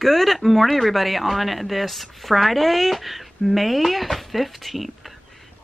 Good morning, everybody, on this Friday, May 15th.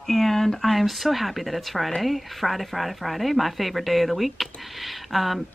And I am so happy that it's Friday. Friday, Friday, Friday, my favorite day of the week. Um,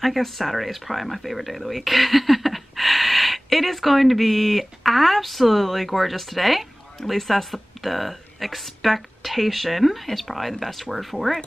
I guess Saturday is probably my favorite day of the week. it is going to be absolutely gorgeous today. At least that's the, the expectation is probably the best word for it.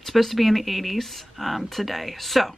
It's supposed to be in the 80s um, today. So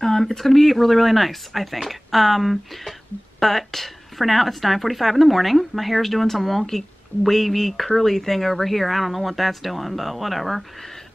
um, it's gonna be really, really nice, I think. Um, but for now, it's 9.45 in the morning. My hair's doing some wonky, wavy, curly thing over here. I don't know what that's doing, but whatever.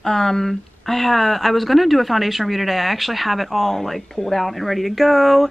Um, I have, I was gonna do a foundation review today. I actually have it all like pulled out and ready to go.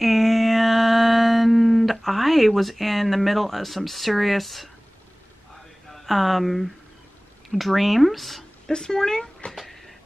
And I was in the middle of some serious um, dreams this morning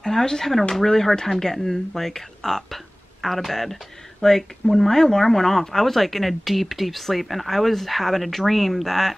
and I was just having a really hard time getting like up out of bed. Like when my alarm went off, I was like in a deep, deep sleep and I was having a dream that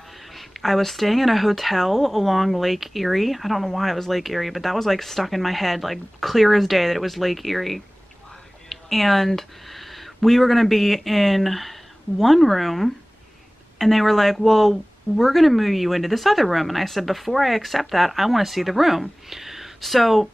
I was staying in a hotel along Lake Erie. I don't know why it was Lake Erie, but that was like stuck in my head, like clear as day that it was Lake Erie. And we were gonna be in one room and they were like, well, we're gonna move you into this other room. And I said, before I accept that, I wanna see the room. So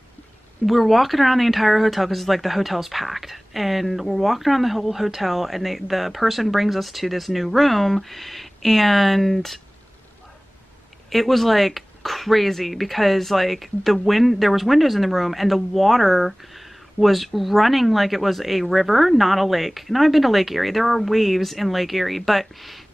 we're walking around the entire hotel because it's like the hotel's packed. And we're walking around the whole hotel and they, the person brings us to this new room and it was like crazy because like the wind there was windows in the room and the water was running like it was a river not a lake. Now i've been to lake erie. There are waves in lake erie but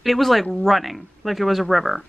it was like running like it was a river.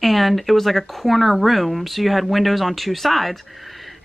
And it was like a corner room so you had windows on two sides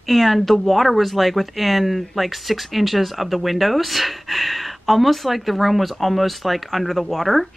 and the water was like within like six inches of the windows. Almost like the room was almost like under the water.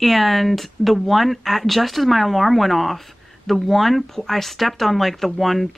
And the one at just as my alarm went off the one I stepped on like the one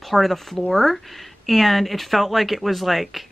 part of the floor and it felt like it was like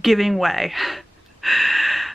giving way.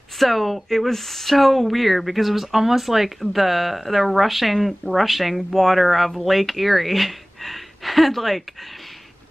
So it was so weird because it was almost like the the rushing rushing water of Lake Erie had like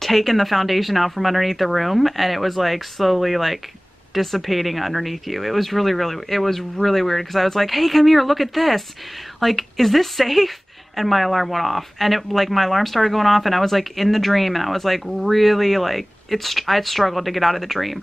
taken the foundation out from underneath the room and it was like slowly like dissipating underneath you. It was really, really, it was really weird because I was like, hey, come here, look at this. Like, is this safe? And my alarm went off and it like my alarm started going off and I was like in the dream and I was like really like, it's, I struggled to get out of the dream.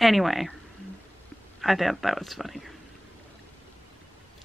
Anyway, I thought that was funny.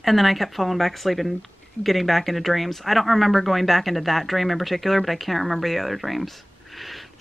And then I kept falling back asleep and getting back into dreams. I don't remember going back into that dream in particular, but I can't remember the other dreams.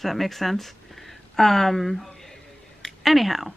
Does that make sense? Um, anyhow,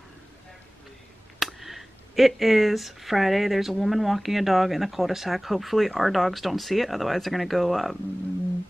it is Friday. There's a woman walking a dog in the cul-de-sac. Hopefully our dogs don't see it. Otherwise they're going to go uh,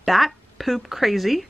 bat poop crazy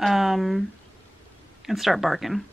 um, and start barking.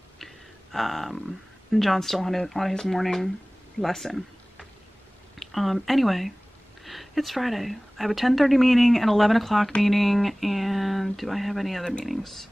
Um, and John's still on his, on his morning lesson. Um, anyway, it's Friday. I have a 10.30 meeting, an 11 o'clock meeting, and do I have any other meetings?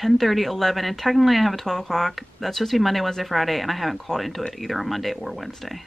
10.30, 11, and technically I have a 12 o'clock. That's supposed to be Monday, Wednesday, Friday, and I haven't called into it either on Monday or Wednesday.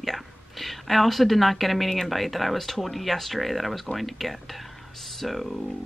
Yeah. I also did not get a meeting invite that I was told yesterday that I was going to get. So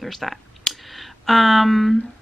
there's that. Um,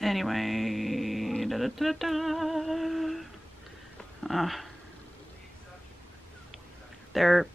anyway, da, da, da, uh, they're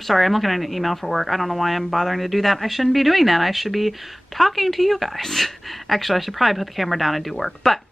sorry i'm looking at an email for work. I don't know why i'm bothering to do that. I shouldn't be doing that. I should be talking to you guys. Actually i should probably put the camera down and do work. But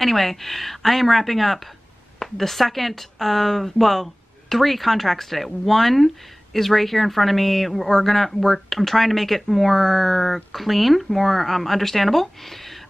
anyway i am wrapping up the second of well three contracts today. One is right here in front of me. We're gonna work i'm trying to make it more clean more um, understandable.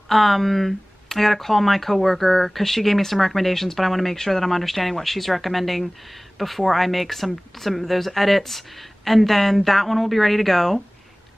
Um I gotta call my coworker because she gave me some recommendations, but I want to make sure that I'm understanding what she's recommending before I make some some of those edits. And then that one will be ready to go.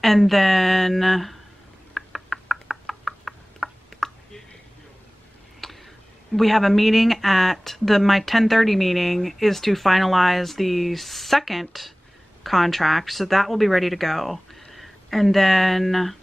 And then we have a meeting at the my 10:30 meeting is to finalize the second contract, so that will be ready to go. And then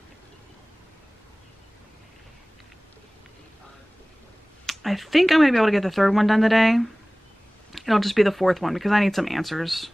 I think I'm going to be able to get the third one done today. It'll just be the fourth one because I need some answers.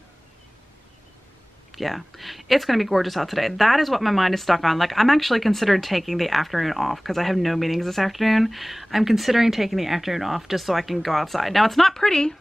Yeah, it's going to be gorgeous out today. That is what my mind is stuck on. Like, I'm actually considered taking the afternoon off because I have no meetings this afternoon. I'm considering taking the afternoon off just so I can go outside. Now, it's not pretty.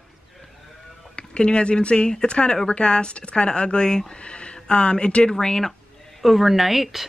Can you guys even see? It's kind of overcast. It's kind of ugly. Um, it did rain overnight.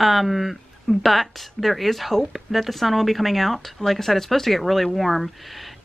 Um, but there is hope that the sun will be coming out. Like I said, it's supposed to get really warm.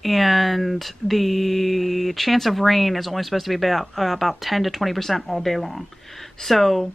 And the chance of rain is only supposed to be about uh, about 10 to 20 percent all day long. So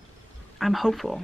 i'm hopeful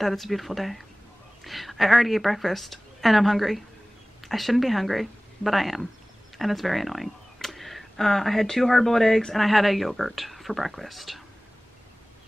that it's a beautiful day. I already ate breakfast and i'm hungry. I shouldn't be hungry but i am. And it's very annoying. Uh, i had two hard-boiled eggs and i had a yogurt for breakfast.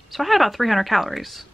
So i had about 300 calories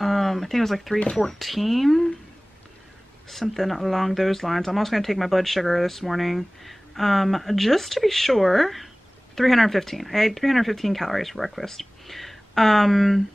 um, i think it was like 314 something along those lines. I'm also going to take my blood sugar this morning um, just to be sure. 315. I ate 315 calories for breakfast. Um,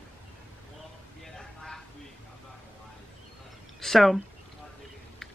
so,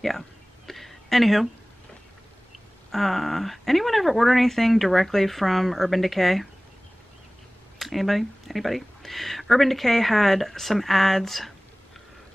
yeah. Anywho, uh, anyone ever order anything directly from Urban Decay? Anybody? Anybody? Urban Decay had some ads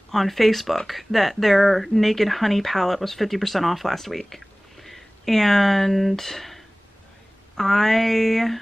on Facebook that their Naked Honey palette was 50% off last week. And I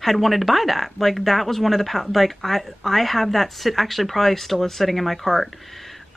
had wanted to buy that. Like that was one of the, like I, I have that sit, actually probably still is sitting in my cart.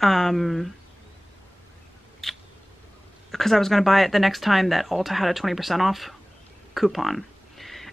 Um, because I was going to buy it the next time that Ulta had a 20% off coupon.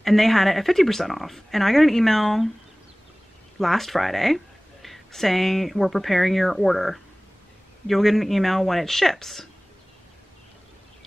And they had it at 50% off. And I got an email last Friday saying we're preparing your order. You'll get an email when it ships.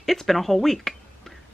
It's been a whole week.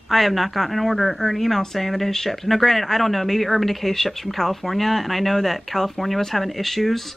I have not gotten an order or an email saying that it has shipped. Now granted, I don't know, maybe Urban Decay ships from California and I know that California was having issues.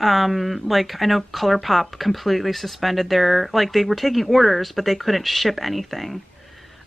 Um, like I know ColourPop completely suspended their, like they were taking orders but they couldn't ship anything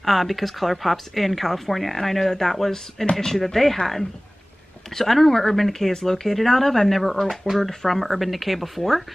uh, because ColourPop's in California and I know that that was an issue that they had. So I don't know where Urban Decay is located out of. I've never ordered from Urban Decay before.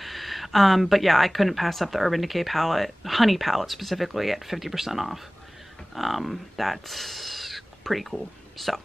Um, but yeah, I couldn't pass up the Urban Decay palette, honey palette specifically at 50% off. Um, that's pretty cool. So,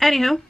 anywho,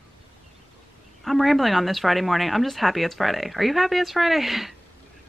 I'm rambling on this Friday morning. I'm just happy it's Friday. Are you happy it's Friday?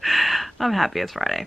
I'm happy it's Friday.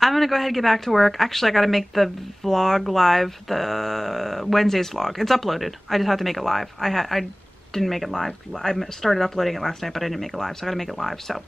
I'm gonna go ahead and get back to work. Actually, I gotta make the vlog live, the Wednesday's vlog. It's uploaded. I just have to make it live. I had I didn't make it live. I started uploading it last night, but I didn't make it live, so I gotta make it live. So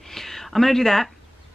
I'm gonna do that,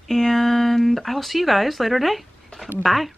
and I will see you guys later today. Bye.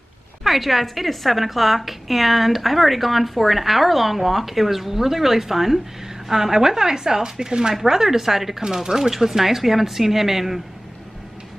All right, you guys, it is seven o'clock, and I've already gone for an hour long walk. It was really, really fun. Um, I went by myself because my brother decided to come over, which was nice. We haven't seen him in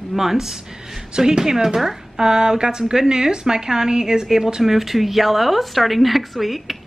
months. So he came over. Uh, we got some good news. My county is able to move to yellow starting next week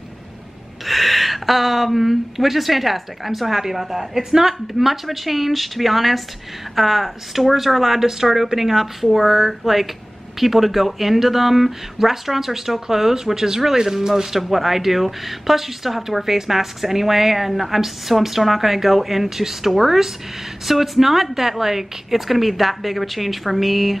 um, which is fantastic. I'm so happy about that. It's not much of a change, to be honest. Uh, stores are allowed to start opening up for like people to go into them. Restaurants are still closed, which is really the most of what I do. Plus you still have to wear face masks anyway, and I'm so I'm still not gonna go into stores. So it's not that like, it's gonna be that big of a change for me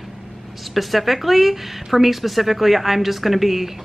specifically. For me specifically, I'm just gonna be,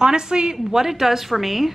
honestly, what it does for me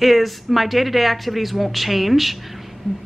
is my day-to-day -day activities won't change,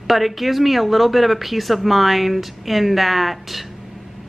but it gives me a little bit of a peace of mind in that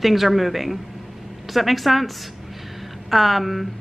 things are moving. Does that make sense? Um,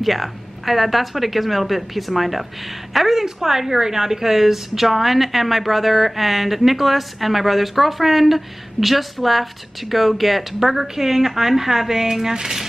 yeah, I, that's what it gives me a little bit of peace of mind of. Everything's quiet here right now because John and my brother and Nicholas and my brother's girlfriend just left to go get Burger King. I'm having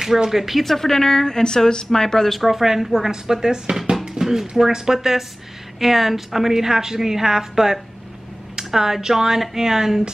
real good pizza for dinner and so is my brother's girlfriend. We're gonna split this we're gonna split this and I'm gonna eat half, she's gonna eat half, but uh, John and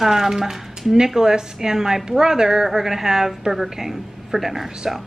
um, Nicholas and my brother are gonna have Burger King for dinner, so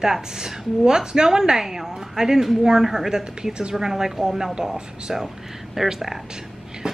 that's what's going down. I didn't warn her that the pizzas were gonna like all melt off, so there's that.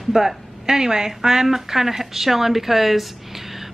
But anyway, I'm kind of chilling because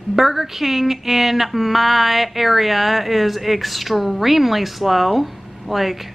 Burger King in my area is extremely slow. Like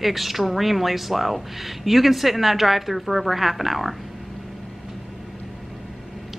extremely slow. You can sit in that drive through for over half an hour.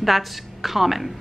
That's common.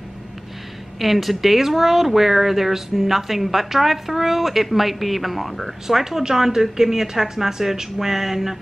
In today's world where there's nothing but drive through, it might be even longer. So I told John to give me a text message when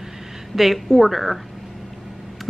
they order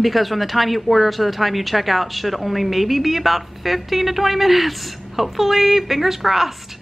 because from the time you order to the time you check out should only maybe be about 15 to 20 minutes. Hopefully, fingers crossed.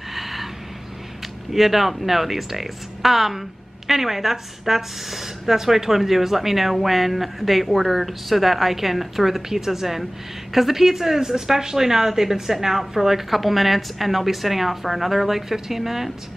You don't know these days. Um, anyway, that's that's that's what I told him to do is let me know when they ordered so that I can throw the pizzas in. Because the pizzas, especially now that they've been sitting out for like a couple minutes and they'll be sitting out for another like 15 minutes,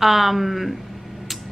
um,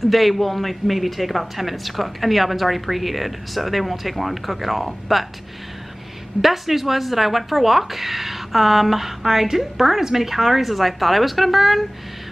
they will only maybe take about 10 minutes to cook and the oven's already preheated so they won't take long to cook at all but best news was that I went for a walk um, I didn't burn as many calories as I thought I was gonna burn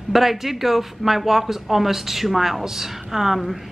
but I did go my walk was almost two miles. Um,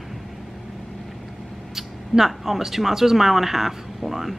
not almost two miles it was a mile and a half. Hold on.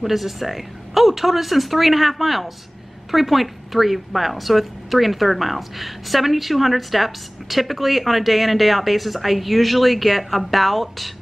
What does this say? Oh total distance three and a half miles. 3.3 miles, so three and a third miles. 7,200 steps. Typically on a day in and day out basis, I usually get about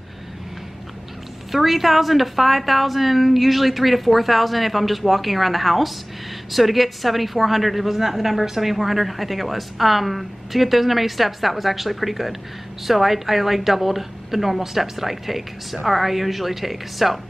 3,000 to 5,000, usually three to 4,000 if I'm just walking around the house. So to get 7,400, wasn't that the number, 7,400? I think it was. Um, to get those many steps, that was actually pretty good. So I, I like doubled the normal steps that I take, so, or I usually take. So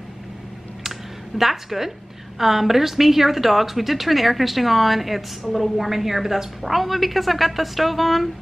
that's good. Um, but it's just me here with the dogs. We did turn the air conditioning on. It's a little warm in here, but that's probably because I've got the stove on.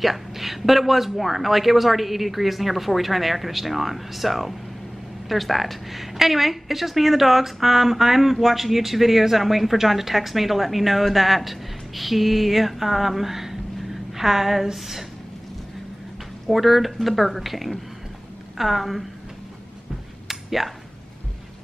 Yeah, but it was warm. Like it was already 80 degrees in here before we turned the air conditioning on. So there's that. Anyway, it's just me and the dogs. Um, I'm watching YouTube videos and I'm waiting for John to text me to let me know that he um, has ordered the Burger King. Um, yeah,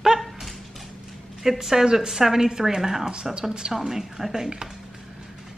but it says it's 73 in the house. That's what it's telling me, I think.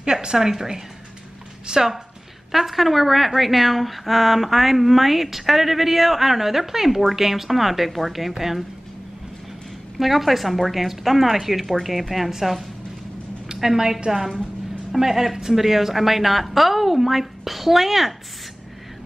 Yep, 73. So that's kind of where we're at right now. Um, I might edit a video. I don't know. They're playing board games. I'm not a big board game fan. Like I'll play some board games, but I'm not a huge board game fan. So I might, um, I might edit some videos. I might not. Oh, my plants.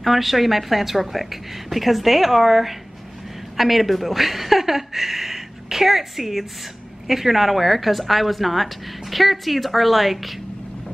I want to show you my plants real quick because they are, I made a boo-boo. carrot seeds, if you're not aware, because I was not, carrot seeds are like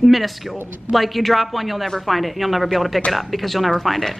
minuscule. Like you drop one, you'll never find it. You'll never be able to pick it up because you'll never find it.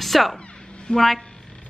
So when I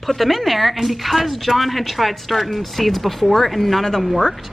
put them in there, and because John had tried starting seeds before and none of them worked,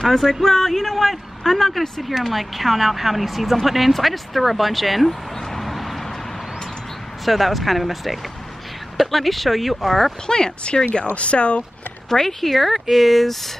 I was like, well, you know what? I'm not gonna sit here and like count out how many seeds I'm putting in. So I just threw a bunch in. So that was kind of a mistake. But let me show you our plants. Here we go. So right here is,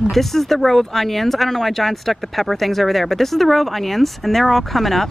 this is the row of onions. I don't know why John stuck the pepper things over there, but this is the row of onions and they're all coming up.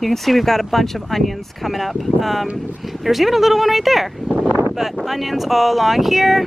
You can see we've got a bunch of onions coming up. Um, there's even a little one right there, but onions all along here.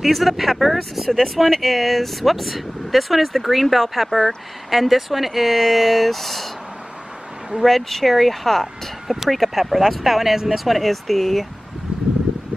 These are the peppers. So this one is, whoops, this one is the green bell pepper and this one is red cherry hot paprika pepper. That's what that one is and this one is the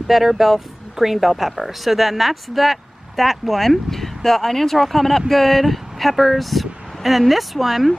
better bell green bell pepper. So then that's that that one. The onions are all coming up good, peppers. And then this one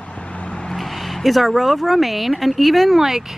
is our row of romaine. And even like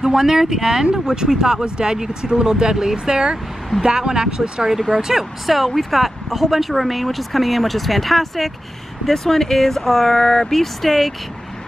the one there at the end, which we thought was dead, you can see the little dead leaves there, that one actually started to grow too. So we've got a whole bunch of romaine, which is coming in, which is fantastic. This one is our beefsteak.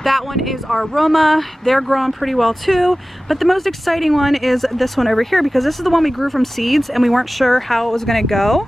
That one is our Roma. They're growing pretty well too. But the most exciting one is this one over here because this is the one we grew from seeds and we weren't sure how it was gonna go.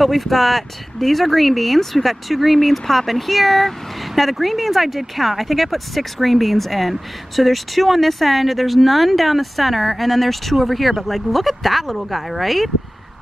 But we've got, these are green beans. We've got two green beans popping here. Now the green beans I did count. I think I put six green beans in. So there's two on this end, there's none down the center, and then there's two over here. But like, look at that little guy, right?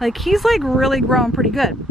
Like he's like really growing pretty good.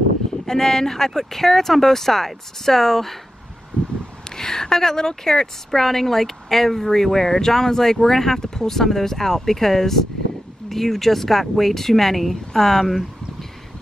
And then I put carrots on both sides. So I've got little carrots sprouting like everywhere. John was like, we're gonna have to pull some of those out because you just got way too many. Um,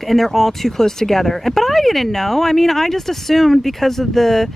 and they're all too close together. But I didn't know. I mean, I just assumed because of the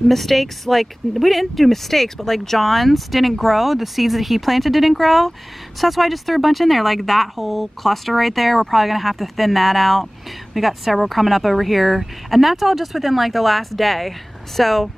mistakes, like, we didn't do mistakes, but like John's didn't grow. The seeds that he planted didn't grow. So that's why I just threw a bunch in there. Like that whole cluster right there, we're probably gonna have to thin that out. We got several coming up over here. And that's all just within like the last day. So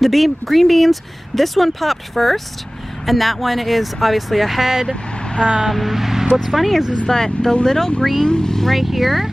the bean, green beans, this one popped first, and that one is obviously ahead. Um, what's funny is, is that the little green right here,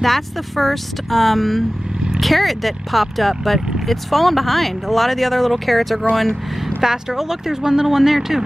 that's the first um, carrot that popped up, but it's fallen behind. A lot of the other little carrots are growing faster. Oh, look, there's one little one there too.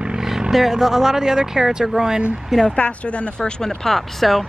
There, the, a lot of the other carrots are growing, you know, faster than the first one that popped. So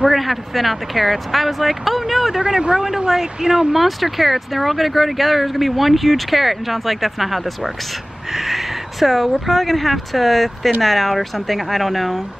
we're gonna have to thin out the carrots. I was like, oh no, they're gonna grow into like, you know, monster carrots. And They're all gonna grow together. There's gonna be one huge carrot. And John's like, that's not how this works. So we're probably gonna have to thin that out or something. I don't know.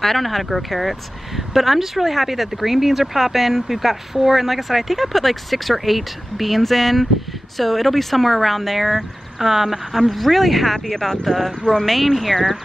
I don't know how to grow carrots, but I'm just really happy that the green beans are popping. We've got four, and like I said, I think I put like six or eight beans in, so it'll be somewhere around there. Um, I'm really happy about the romaine here.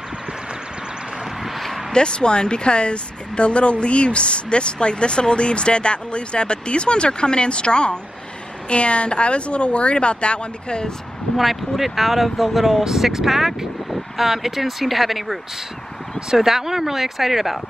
This one, because the little leaves, this like this little leaves dead, that little leaves dead, but these ones are coming in strong. And I was a little worried about that one because when I pulled it out of the little six pack, um, it didn't seem to have any roots. So that one I'm really excited about.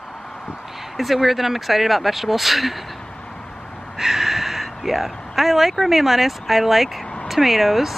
Is it weird that I'm excited about vegetables? yeah. I like romaine lettuce. I like tomatoes.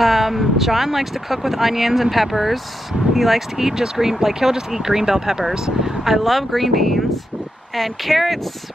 Um, John likes to cook with onions and peppers. He likes to eat just green, like he'll just eat green bell peppers. I love green beans and carrots.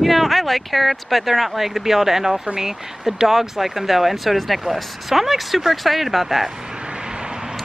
You know, I like carrots, but they're not like the be all to end all for me. The dogs like them though, and so does Nicholas. So I'm like super excited about that.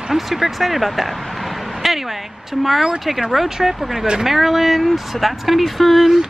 I'm super excited about that. Anyway, tomorrow we're taking a road trip. We're gonna go to Maryland, so that's gonna be fun.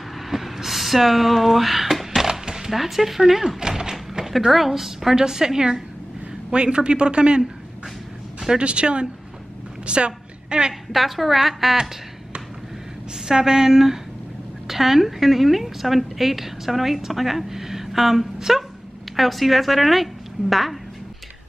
So that's it for now. The girls are just sitting here waiting for people to come in. They're just chilling. So anyway, that's where we're at at 7 10 in the evening, 7 8, 7 8, something like that. Um, so I will see you guys later tonight. Bye.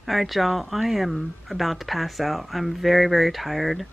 All right, y'all, I am about to pass out. I'm very, very tired.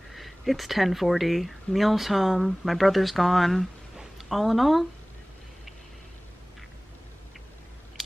It's 1040. Neil's home. My brother's gone. All in all,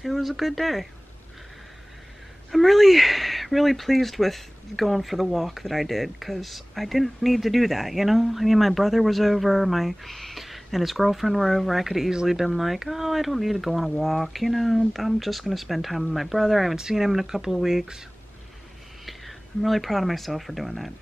it was a good day. I'm really, really pleased with going for the walk that I did because I didn't need to do that, you know? I mean, my brother was over, my and his girlfriend were over. I could have easily been like, oh, I don't need to go on a walk, you know? I'm just going to spend time with my brother. I haven't seen him in a couple of weeks. I'm really proud of myself for doing that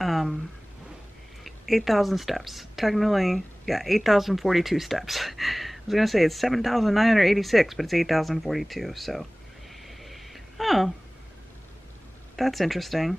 um, 8,000 steps. Technically, yeah, 8,042 steps. I was going to say it's 7,986, but it's 8,042, so. Oh, that's interesting.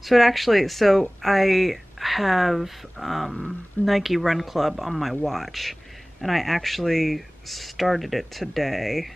So it actually, so I have um, Nike Run Club on my watch, and I actually started it today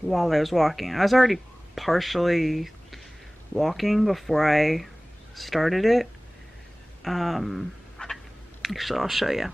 while I was walking. I was already partially walking before I started it. Um, actually, I'll show you.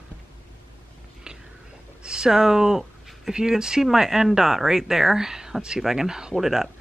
So if you can see my end dot right there, let's see if I can hold it up.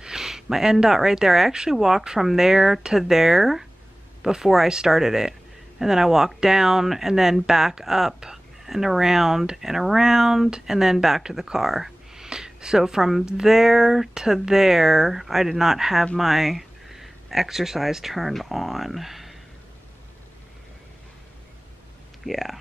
My end dot right there, I actually walked from there to there before I started it. And then I walked down and then back up and around and around and then back to the car. So from there to there, I did not have my exercise turned on. Yeah.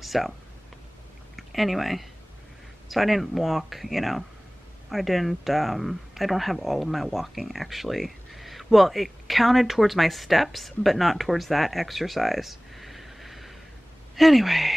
So, anyway, so I didn't walk, you know, I didn't, um, I don't have all of my walking actually. Well, it counted towards my steps, but not towards that exercise. Anyway.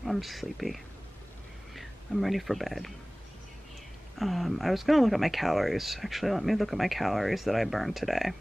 I'm sleepy. I'm ready for bed. Um, I was going to look at my calories. Actually, let me look at my calories that I burned today.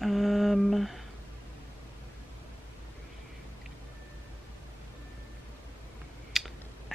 Um,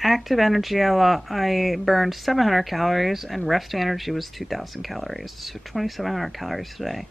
active energy, I burned 700 calories, and resting energy was 2,000 calories. So 2,700 calories today.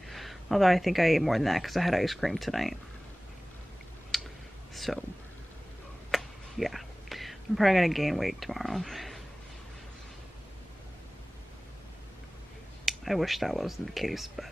Although I think I ate more than that because I had ice cream tonight. So, yeah. I'm probably going to gain weight tomorrow. I wish that wasn't the case, but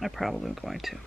I probably am going to.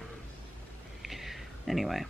Anyway,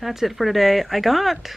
that's it for today. I got,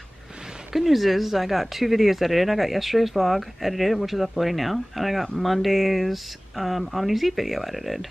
good news is I got two videos edited. I got yesterday's vlog edited, which is uploading now, and I got Monday's um, OmniZ video edited,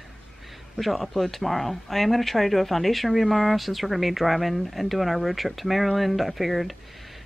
which I'll upload tomorrow. I am going to try to do a foundation review tomorrow since we're going to be driving and doing our road trip to Maryland. I figured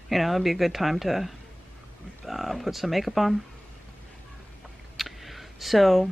you know, it'd be a good time to uh, put some makeup on. So,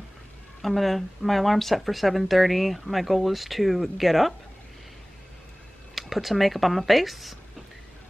I'm gonna, my alarm set for 7.30. My goal is to get up, put some makeup on my face,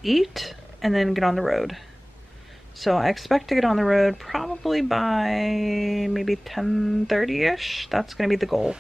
eat, and then get on the road. So I expect to get on the road probably by maybe 10.30ish. That's gonna be the goal.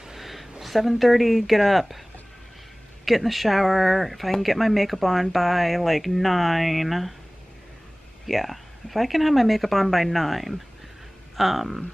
7.30, get up, get in the shower. If I can get my makeup on by like 9, yeah. If I can have my makeup on by 9, um,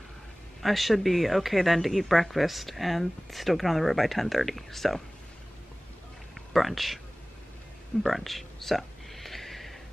I should be okay then to eat breakfast and still get on the road by 10.30. So, brunch. Brunch. So,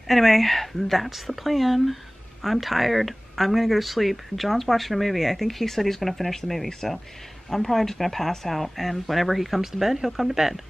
anyway, that's the plan. I'm tired. I'm gonna go to sleep. John's watching a movie. I think he said he's gonna finish the movie, so I'm probably just gonna pass out and whenever he comes to bed, he'll come to bed.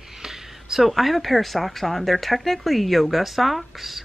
So I have a pair of socks on. They're technically yoga socks,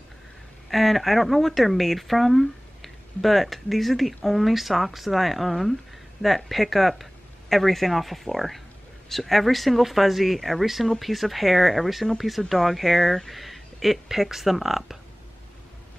and I don't know what they're made from, but these are the only socks that I own that pick up everything off the floor. So every single fuzzy, every single piece of hair, every single piece of dog hair, it picks them up.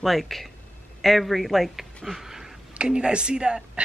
Like every, like, can you guys see that?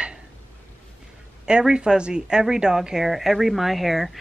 Every fuzzy, every dog hair, every my hair.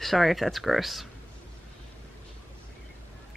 Sorry if that's gross.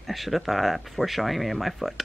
I should have thought of that before showing me my foot.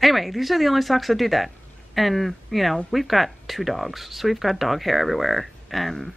Anyway, these are the only socks that do that. And, you know, we've got two dogs, so we've got dog hair everywhere. And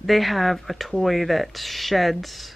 they have a toy that sheds.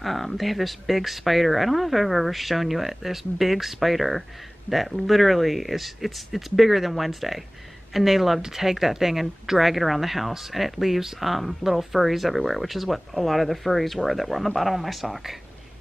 Um, they have this big spider. I don't know if I've ever shown you it. This big spider that literally is, it's, it's bigger than Wednesday. And they love to take that thing and drag it around the house. And it leaves um, little furries everywhere, which is what a lot of the furries were that were on the bottom of my sock.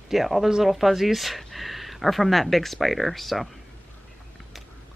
Yeah, all those little fuzzies are from that big spider, so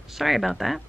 sorry about that.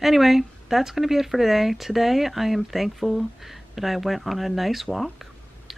Anyway, that's going to be it for today. Today, I am thankful that I went on a nice walk.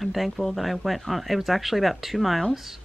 I'm thankful that I went on, it was actually about two miles.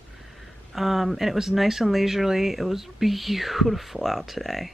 Um, and it was nice and leisurely. It was beautiful out today.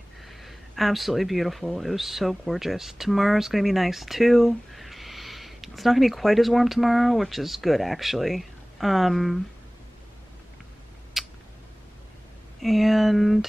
Absolutely beautiful. It was so gorgeous. Tomorrow's going to be nice too. It's not going to be quite as warm tomorrow, which is good actually. Um, and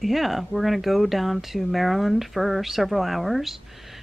yeah, we're going to go down to Maryland for several hours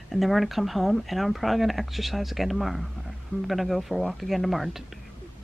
and then we're going to come home and I'm probably going to exercise again tomorrow. I'm to go for a walk again tomorrow,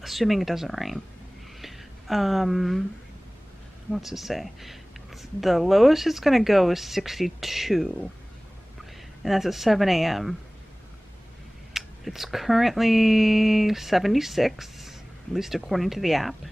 assuming it doesn't rain. Um, what's it say? It's, the lowest it's to go is 62 and that's at 7 a.m. It's currently 76, at least according to the app.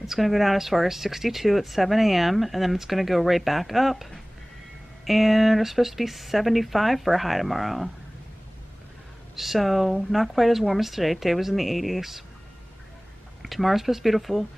It's going to go down as far as 62 at 7 a.m. and then it's going to go right back up. And it's supposed to be 75 for a high tomorrow. So, not quite as warm as today. Today was in the 80s. Tomorrow's supposed to be beautiful.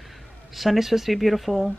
Sunday's supposed to be beautiful.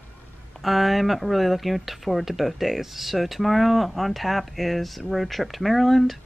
I'm really looking forward to both days. So tomorrow on tap is road trip to Maryland,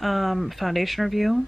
um, foundation review,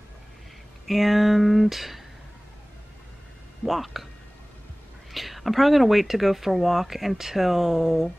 and walk. I'm probably going to wait to go for a walk until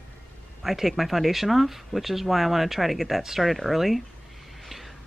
I take my foundation off, which is why I want to try to get that started early.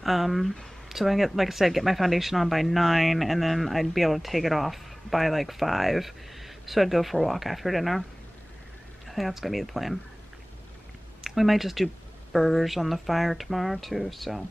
Um, so I get, like I said, get my foundation on by 9, and then I'd be able to take it off by like 5. So I'd go for a walk after dinner. I think that's going to be the plan. We might just do burgers on the fire tomorrow too, so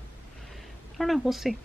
I don't know, we'll see.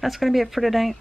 That's going to be it for today.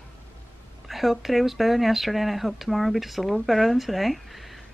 I hope today was better than yesterday, and I hope tomorrow will be just a little better than today.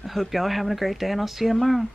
I hope y'all are having a great day, and I'll see you tomorrow.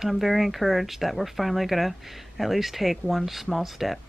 And I'm very encouraged that we're finally going to at least take one small step.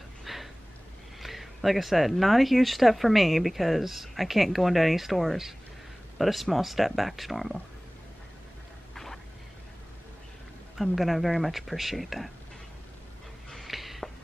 Like I said, not a huge step for me because I can't go into any stores, but a small step back to normal. I'm going to very much appreciate that.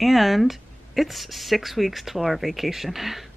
And it's six weeks till our vacation.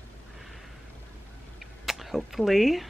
hopefully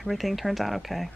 everything turns out okay.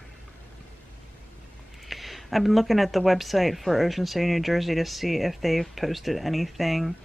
I've been looking at the website for Ocean City, New Jersey to see if they've posted anything.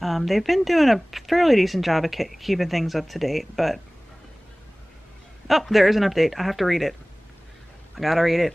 Um, they've been doing a fairly decent job of keeping things up to date, but... Oh, there is an update. I have to read it. I gotta read it.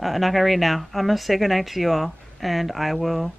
Uh, I'm not gonna read now. I'm gonna say goodnight to you all, and I will,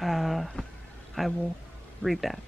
uh, I will read that.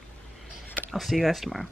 I'll see you guys tomorrow.